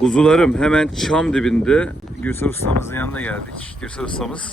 Kuzularım hemen çam dibinde Gürsel ustamızın yanına geldik. Gürsel ustamız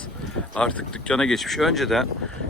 artık dükkana geçmiş. Önceden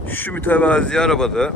şu mütevazi arabada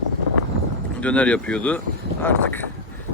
döner yapıyordu. Artık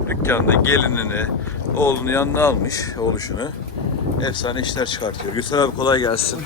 dükkanda gelinini, oğlunu yanına almış, oğluşunu. Efsane işler çıkartıyor. Gürsel abi kolay gelsin.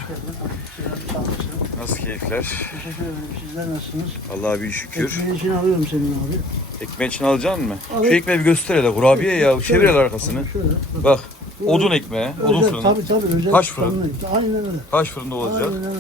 Nasıl keyifler? Teşekkür ederim. Sizler nasılsınız? Allah'a bir şükür. Ekmeğin için alıyorum senin abi. Ekmeğin için alacaksın mı? Şu Alayım. ekmeği bir göster hele. Kurabiye ya. Çevir hele arkasını. Şöyle. Bak. Odun ekmeği. Odun özel, fırını. Tabii tabii. Özel Taş fırın. fırın. Aynen öyle. Taş fırında olacak. Aynen öyle.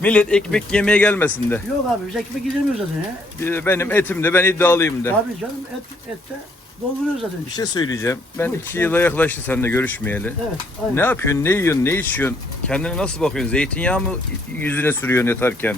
Millet ekmek yemeye gelmesin de. Yok abi biz ekmek yiyemiyoruz zaten ya. Benim etimde ben iddialıyım de. Abi canım et ette dolduruyoruz zaten. Bir şey söyleyeceğim. Ben Buyur. iki yıla yaklaştı seninle görüşmeyeli. Evet. Aynen. Ne yapıyorsun, ne yiyorsun, ne içiyorsun? Kendine nasıl bakıyorsun? Zeytinyağı mı yüzüne sürüyorsun yatarken?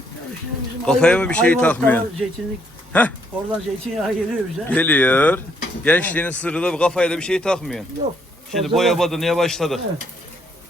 Bizim Kafaya mı bir şey Ayvalık'ta takmıyorsun? Zeytinlik. Heh. Oradan zeytinyağı geliyor bize. Geliyor. Gençliğinin sırrı da bu kafaya da bir şey takmıyorsun. Yok. Şimdi boya badınıya başladık. Evet.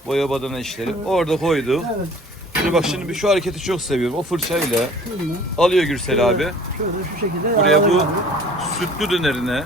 Boya badana işleri. Orada koyduk. Evet. Şimdi bak şimdi bir şu hareketi çok seviyorum. O fırçayla Şundan. alıyor Gürsel abi. Şöyle şu şekilde. Buraya bu yağlayalım abi. sütlü dönerine,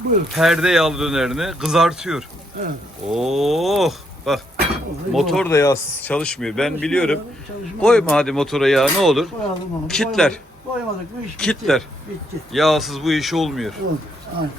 Buyurun. perde yağlı dönerini kızartıyor. Evet. Oh! Bak Vallahi motor da yağsız çalışmıyor. Ben biliyorum. Çalışma. Koyma hadi motora yağ ne olur. Koyalım abi. Kitler. Koymadık- Koymadık bu iş bitti. Kitler. Bitti. Yağsız bu iş olmuyor. Oldu. Aynen.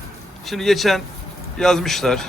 Şimdi geçen yazmışlar.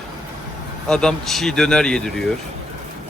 Adam çiğ döner yediriyor.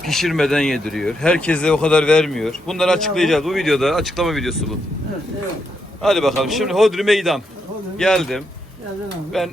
Pişirmeden yediriyor. Herkese o kadar vermiyor. Bunları açıklayacağız. Bu videoda açıklama videosu bu. Evet, evet. Hadi bakalım. Şimdi Hodri Meydan. Geldim. Ben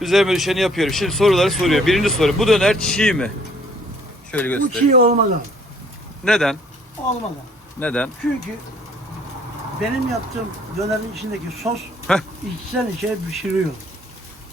üzerime düşeni yapıyorum. Şimdi soruları soruyor. Birinci soru. Bu döner çiğ mi? Şöyle Bu göstereyim. çiğ olmaz abi. Neden? Olmaz abi. Neden? Çünkü benim yaptığım dönerin içindeki sos Heh. içten içe pişiriyor.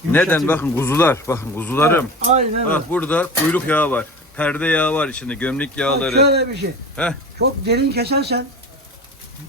Neden? Yumuşatıyor. Bakın kuzular. Bakın kuzularım. Evet, Aynen öyle. Bak burada kuyruk yağı var. Perde yağı var içinde. Gömlek Bak yağları. şöyle bir şey. Heh. Çok derin kesersen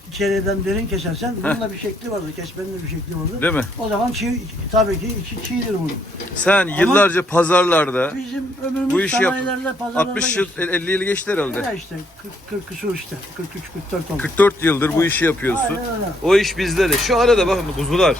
içeriden derin kesersen bunun da bir şekli vardır. Kesmenin de bir şekli vardır. Değil mi? O zaman çiğ, tabii ki içi çiğdir bunun. Sen yıllarca pazarlarda Bizim ömrümüz bu işi yap. sanayilerde, pazarlarda 60 yıl, geçti. 50 yıl geçti herhalde. Ya işte 40, 40 küsur işte. 43, 44 oldu. 44 yıldır bu işi yapıyorsun. Aynen öyle. O iş bizde de. Şu arada bakın kuzular.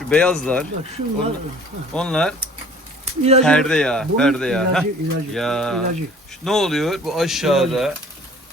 Şu beyazlar. Bak şunlar Onlar ilacı. perde. Bunun Perde yağı. Ilacı, Heh. ilacı, Ya. ilacı. Şu ne oluyor? Bu aşağıda.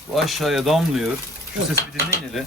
Bu aşağıya damlıyor. Şu ses bir dinleyin hele.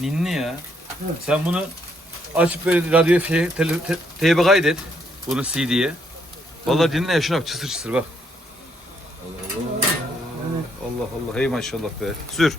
Ninni ya. Evet. Sen bunu açıp böyle radyo şey, tele, te, teybe kaydet. Bunu CD'ye. Vallahi dinle ya şuna bak çıtır çıtır bak. Allah Allah. Allah Allah. Hey maşallah be. Sür.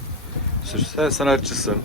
Sür. Sen sanatçısın.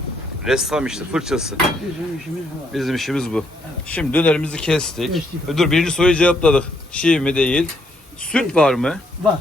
Ressam işte fırçası. Bizim işimiz bu. Bizim işimiz bu. Şimdi dönerimizi kestik. Kestik. Dur birinci soruyu cevapladık. Çiğ mi değil. Süt var mı? Var.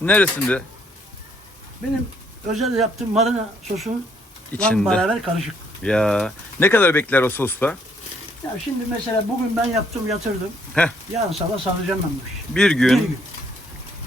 Neresinde? Benim özel yaptığım marina sosun İçinde. beraber karışık. Ya ne kadar bekler o sosta? Ya şimdi mesela bugün ben yaptım yatırdım. Heh. Yarın sabah saracağım ben bu işi. Bir gün, Bir gün.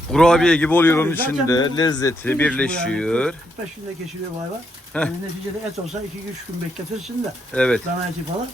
kurabiye gibi oluyor onun Tabii içinde. Lezzeti birleşiyor. Yani. 45 günde bu hayvan. Yani neticede et olsa 2-3 gün bekletirsin de. Evet. Dana eti falan.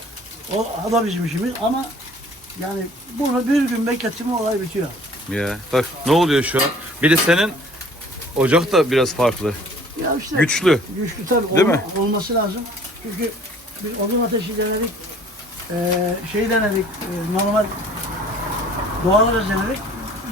O, da bizim işimiz ama yani bunu bir gün beklettim olay bitiyor. Ya bak ne oluyor şu an? Bir de senin ocak da biraz farklı. Ya işte Güçlü. Güçlü tabii. Değil olma- mi? Olması lazım. Çünkü biz odun ateşi denedik. Eee şey denedik. eee, normal doğal gaz denedik.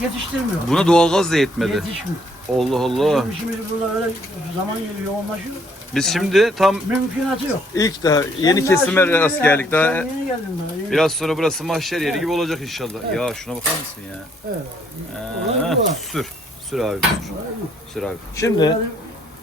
Yetiştirmiyor. Buna doğalgaz da yetmedi. Yetişmiyor. Allah Allah. Bizim işimiz burada öyle zaman geliyor yoğunlaşıyor. Biz şimdi tam Mümkünatı yok. ilk daha yeni Sen daha kesime şimdi rast ya, geldik. Sen Daha yeni geldin daha. Yeni. biraz sonra burası mahşer yeri gibi olacak inşallah. Ya şuna bakar mısın ya? Evet. Olay bu. sür. Sür abi sür. Sür abi. Şimdi Bunları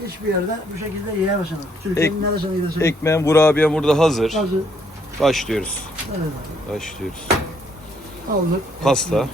hiçbir yerde bu şekilde yiyemezsin. Türkiye'nin neresine gidersen. ekmeğin kurabiye burada hazır. Hazır. Başlıyoruz. Evet. Başlıyoruz. Aldık. Pasta.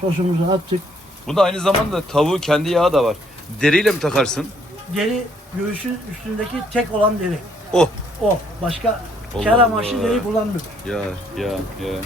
Sosumuzu attık. Bunda aynı zamanda tavuğun kendi yağı da var. Deriyle mi takarsın? Deri göğsün üstündeki tek olan deri. Oh. O. Başka Allah kar amaçlı Allah. deri kullanmıyor. Ya ya ya.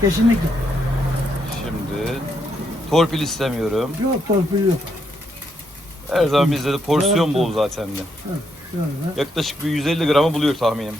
Kesinlikle. Şimdi torpil istemiyorum. Yok torpil yok. Her zaman bizde de porsiyon bol zaten de. Şöyle. Yaklaşık bir 150 gramı buluyor tahminim.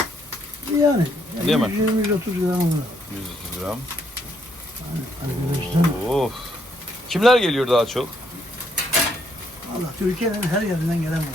Yani. Değil mi? 120-130 gram olur. 130 gram. Arkadaşlar. Of. Kimler geliyor daha çok? Allah Türkiye'nin her yerinden gelen var.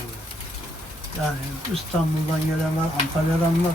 Yani İstanbul'dan gelen var, Antalya'dan var.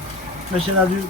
Mesela dün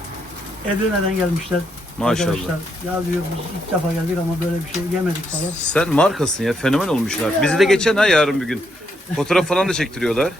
Edirne'den gelmişler. Maşallah. Arkadaşlar ya diyor biz ilk defa geldik ama böyle bir şey yemedik falan. Sen markasın ya fenomen olmuşlar. Bizi de geçen ha yarın bir gün. Fotoğraf falan da çektiriyorlar.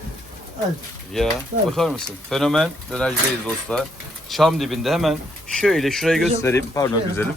Evet. Ya Evet. bakar mısın? Fenomen dönercideyiz dostlar. Çam dibinde hemen şöyle şurayı göstereyim. Pardon güzelim.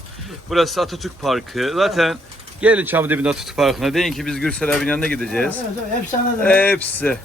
Burası Atatürk Parkı. Zaten gelin Çam dibinde Atatürk Parkı'na. Deyin ki biz Gürsel abinin yanına gideceğiz. Evet, evet, efsane de. Hepsi,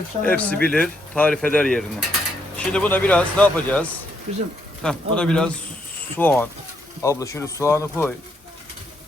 efsane hepsi bilir. Tarif eder yerini. Şimdi buna biraz ne yapacağız? Bizim Heh, buna biraz soğan. Abla şöyle soğanı koy.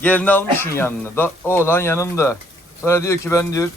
Gelini almışsın yanına. Da, oğlan yanında. Sana diyor ki ben diyor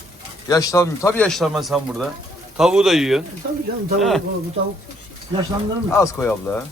yaşlanmıyorum. Tabii yaşlanma sen burada. Tavuğu da yiyorsun. e, tabii canım tavuk, bu, bu tavuk yaşlandırır mı? Az koy abla.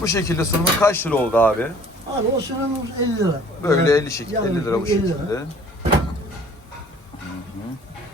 Bu şekilde sunumun kaç lira oldu abi? Abi o sunumumuz 50 lira. Böyle Evet. 50 şekil, Yalnız 50 lira bu 50 lira. şekilde.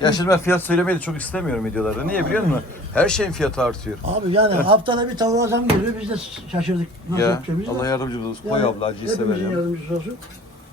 Ya şimdi ben fiyat söylemeyi de çok istemiyorum videolarda. Niye biliyor musun? Her şeyin fiyatı artıyor. Abi yani haftada bir tavuğa zam geliyor biz de şaşırdık. Nasıl Ya yapacağımızı. Allah yardımcımız olsun. Koy abla acıyı hepimizin severim. yardımcısı olsun.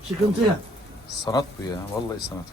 Sıkıntı ya. Sanat bu ya. Vallahi sanat.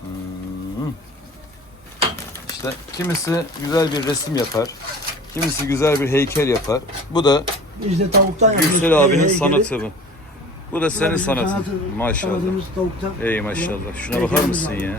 Hmm. İşte kimisi güzel bir resim yapar. Kimisi güzel bir heykel yapar. Bu da Biz de tavuktan yapıyoruz. Gürsel abinin Heykeli. sanatı bu. Bu da senin bizim sanatın. sanatı- Maşallah. Tavuktan. Ey maşallah. Şuna bakar Heykelimiz mısın var. ya?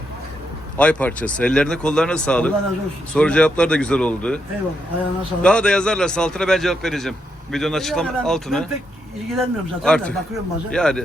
Ay parçası. Ellerine kollarına sağlık. Allah razı olsun. Soru cevaplar da güzel oldu. Eyvallah. Ayağına sağlık. Daha da yazarlarsa altına ben cevap vereceğim. Videonun açıklama ben, altına. Ben pek ilgilenmiyorum zaten Artık. bakıyorum bazen. Ya, Yani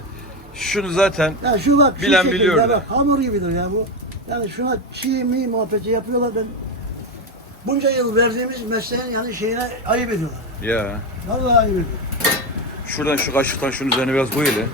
şunu zaten şu bak şu Bilen şekilde biliyor da. bak hamur gibidir ya bu. Yani şuna çiğ mi muhabbeti yapıyorlar ben bunca yıl verdiğimiz mesleğin yani şeyine ayıp ediyorlar. Ya Vallahi ediyorlar. şuradan şu kaşıktan şunun üzerine biraz koy hele.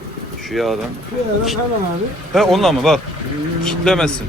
Şu yağdan. Şöyle hemen abi. He onunla mı bak. Kitlemesin.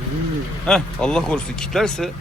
Heh Allah korusun kitlerse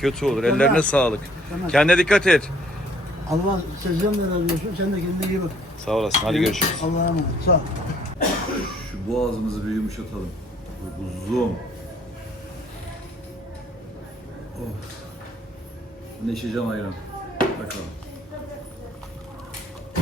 kötü olur. Ellerine Tamam. sağlık. Tamam. Kendine dikkat et. Allah sizden de olsun. Sen de kendine iyi bak. Sağ olasın. Hadi görüşürüz. Allah'a emanet. Sağ ol. Şu boğazımızı bir yumuşatalım. Uzun. Of. Neşeceğim ayran. Bakalım.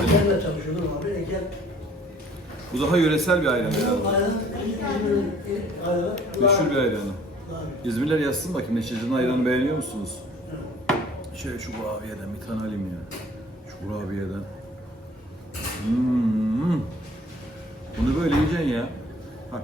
Ekerle çalışıyordum abi. Eker. Bu daha yöresel bir ayran herhalde. Meşhur bir ayranı. İzmirliler yazsın bakayım Neşece'nin ayranı beğeniyor musunuz? Şöyle şu kurabiyeden bir tane alayım ya. Şu kurabiyeden. Hmm. Bunu böyle yiyeceksin ya. Bak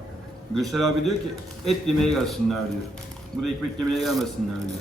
Gürsel abi diyor ki et yemeye gelsinler diyor. Buraya ekmek yemeye gelmesinler diyor.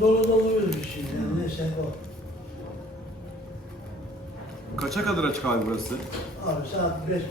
Dolu doluyoruz biz şimdi. Yani neyse o. Kaça kadar açık abi burası? Abi saat 5,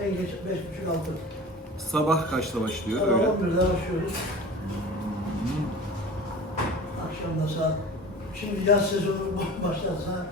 en geç 5.30 altı. Sabah kaçta başlıyor Sabah öyle? 11'de başlıyoruz. Akşam da saat, şimdi yaz sezonu başlarsa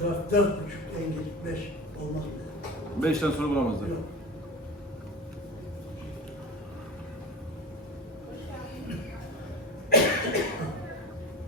4, 4.30 en geç 5 olmaz bile. Beşten sonra bulamazlar. Yok.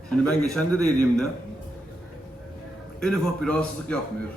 Şimdi ben geçen de de yediğimde en ufak bir rahatsızlık yapmıyor.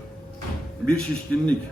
Bir şişkinlik,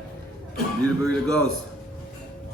bir böyle gaz,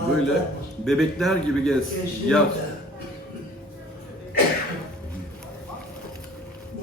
böyle bebekler gibi gez, yat.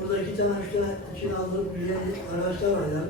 Burada iki tane, üç tane için aldırıp yiyen arkadaşlar var ya.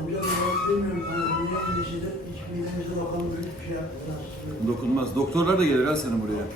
Amcam ya bilmiyorum hani dünya iyisidir. Hiç midemizde bakalım böyle bir şey yapmıyor. Dokunmaz. Doktorlar da gelir ha senin buraya.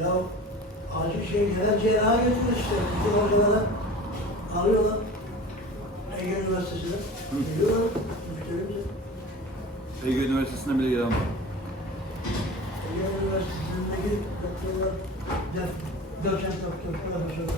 Ya acil şey genel cerraha götürüyor işte. Bütün hocalara arıyorlar. Ege Üniversitesi'ne. Geliyorlar. Ege Üniversitesi'nden bile gelen var. Ege Üniversitesi'ndeki doktorlar, doçent doktor, profesörler.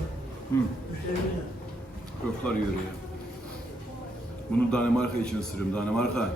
Hı. Müşterimize. Köfler yiyor ya. Bunu Danimarka için ısırıyorum. Danimarka.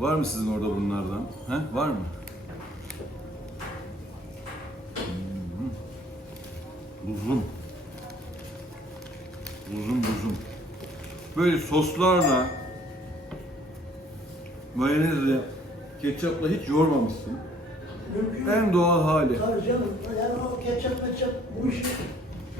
Var mı sizin orada bunlardan? He? Var mı? Hmm. Uzun. Uzun uzun. Böyle soslarla mayonezle, ketçapla hiç yoğurmamışsın. Mümkün. En doğal hali. Tabii canım. Yani o ketçap metçap bu işi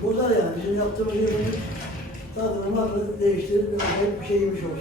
bozar yani. Bizim yaptığımız yemeğin tadını madını değiştirip hep bir şey yemiş olsun.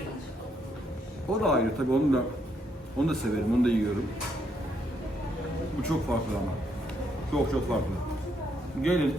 O da ayrı tabii onu da onu da severim, onu da yiyorum. Bu çok farklı ama. Çok çok farklı. Gelin.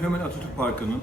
Hemen Atatürk Parkı'nın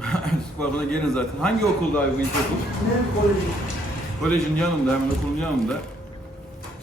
Parkı'na gelin zaten. Hangi okulda abi bu ilkokul? Ne koleji? Kolejin yanında, hemen okulun yanında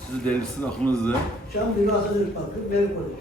sizi delirsin aklınızda. Şam Münasır Parkı benim kolejim.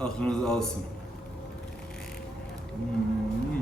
Aklınızı alsın. Hmm.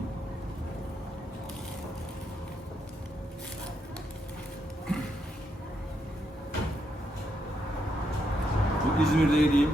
Bu İzmir'de yediğim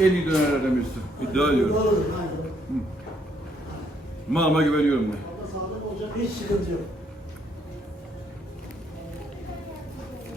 en iyi dönerlerden birisi. İddia ediyorum. Doğrudur, aynen. Hmm. Hı. Mama güveniyorum ben. Sağlık olacak, hiç sıkıntı yok.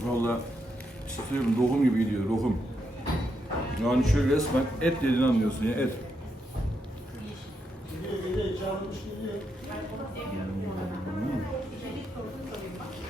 Valla işte söyleyeyim lokum gibi gidiyor lokum. Yani şöyle resmen et dediğini anlıyorsun ya et.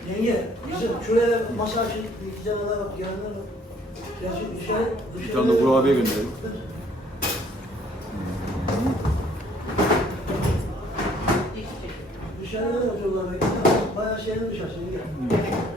Yenge, bizim şuraya masa iki tane daha bak, gelenler bak. Gerçi dışarı, Bir dışarı... tane de kurabiye gönderelim. Dışarıda da oturuyorlar. Bayağı şeyin dışarısı.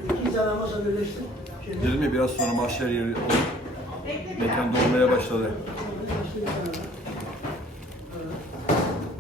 İki tane masa birleşti. Dedim ya biraz sonra mahşer yeri olup mekan dolmaya başladı.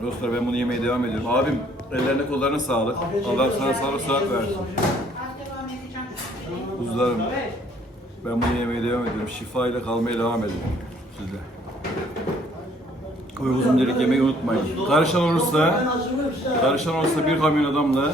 Dostlar ben bunu yemeye devam ediyorum. Abim ellerine kollarına sağlık. Allah sana sağlık sıhhat versin. Kuzularım ben bunu yemeye devam ediyorum. Şifa ile kalmaya devam edin siz de. Koy uzun delik yemeyi unutmayın. Karışan olursa, karışan olursa bir kamyon adamla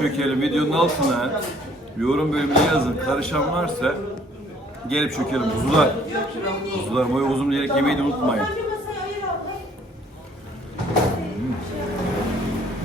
çökelim. Videonun altına yorum bölümüne yazın. Karışan varsa gelip çökelim. Kuzular. Kuzular boyu uzun diyerek yemeyi de unutmayın.